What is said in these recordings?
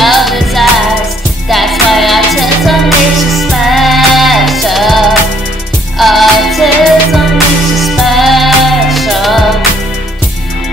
other's eyes. That's why autism makes you special Autism makes you special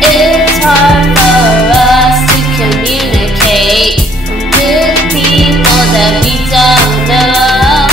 It's hard for us to communicate With people that we don't know.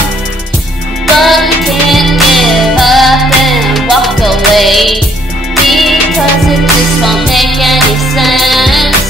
But we can't give up and walk away Because it just won't make any sense.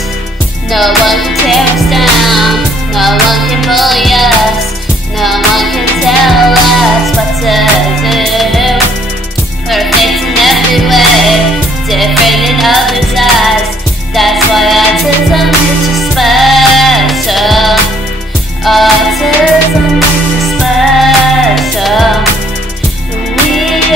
No one tears down. No one can bully us, no one can tell us what's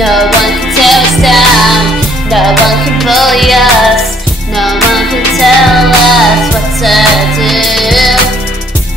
No one can tear us down, no one can bully us, no one can tell us what to do.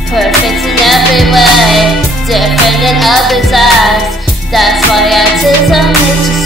Perfect in every way, different in others' eyes, that's why autism is to.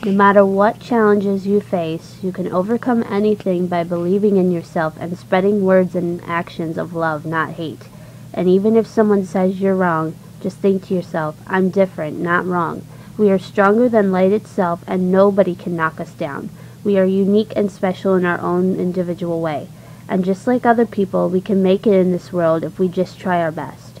No matter what challenges you face, you can overcome anything by believing in yourself and spreading words and actions of love, not hate. And even if someone says you're wrong, just think to yourself, I'm different, not wrong. We are stronger than light itself, and nobody can knock us down. We are unique and special in our own individual way. And just like other people, we can make it in this world if we just try our best.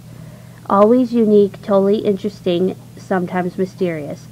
Always unique, totally interesting, sometimes mysterious.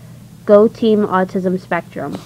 Go Team Autism Spectrum.